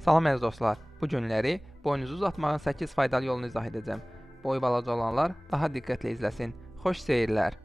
Salam əziz dostlar. Bu günləri boynunuzu uzatmağın 8 faydalı yolunu izah edəcəm. Boyu balaca olanlar daha diqqətlə izləsin. Xoş seyirlər.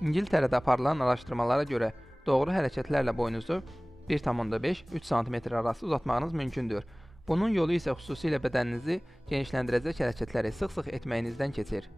İngiltərədə aparılan araşdırmalara görə doğru hərəkətlərlə boynunuzu 1.5-3 sm arası uzatmağınız mümkündür. Bunun yolu isə xüsusilə bədəninizi genişləndirəcək hərəkətləri sıx-sıx etməyinizdən keçir.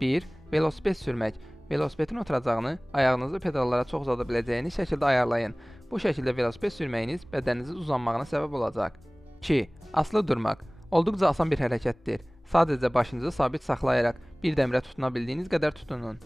1. Velosiped sürmək. Velosipedin oturacağını ayağınızı pedallara çox uzada biləcəyiniz şəkildə ayarlayın. Bu şəkildə velosiped sürməyiniz bədəninizin uzanmağına səbəb olacaq. 2. Asılı durmaq. Olduqca asan bir hərəkətdir. Sadəcə başınızı sabit saxlayaraq bir dəmirə tutuna bildiyiniz qədər tutunun.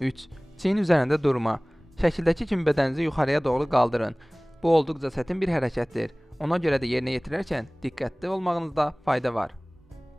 3. Çiyin üzərində durma. Şəkildəki kimi bədəninizi yuxarıya doğru qaldırın. Bu olduqca çətin bir hərəkətdir. Ona görə də yerinə yetirərkən diqqətli olmağınızda fayda var.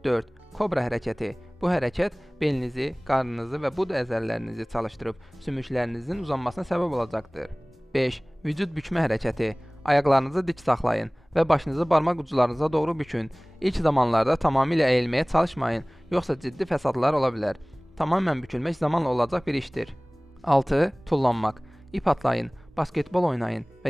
4. Kobra hərəkəti. Bu hərəkət belinizi, qarnınızı və bud əzələlərinizi çalışdırıb sümüklərinizin uzanmasına səbəb olacaqdır. 5. Vücud bükmə hərəkəti. Ayaqlarınızı dik saxlayın və başınızı barmaq uclarınıza doğru bükün. İlk zamanlarda tamamilə əyilməyə çalışmayın, yoxsa ciddi fəsadlar ola bilər. Tamamilə bükülmək zamanla olacaq bir işdir. 6. Tullanmaq. İp atlayın, basketbol oynayın və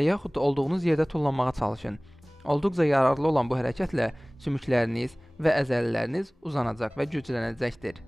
yaxud da olduğunuz yerdə tullanmağa çalışın. Olduqca yararlı olan bu hərəkətlə sümükləriniz və əzələləriniz uzanacaq və güclənəcəkdir.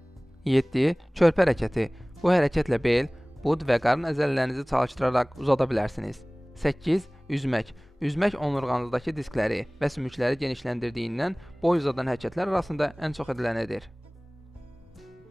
7. Körpə hərəkəti. Bu hərəkətlə bel, bud və qarın əzələlərinizi çalışdıraraq uzada bilərsiniz. 8. Üzmək. Üzmək onurğanızdakı diskləri və sümükləri genişləndirdiyindən boy uzadan hərəkətlər arasında ən çox edilənədir.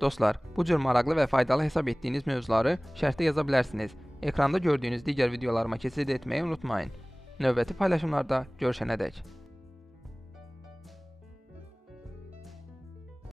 Dostlar, bu cür maraqlı və faydalı hesab etdiyiniz mövzuları şərhdə yaza bilərsiniz. Ekranda gördüyünüz digər videolarıma keçid etməyi unutmayın. Növbəti paylaşımlarda görüşənədək.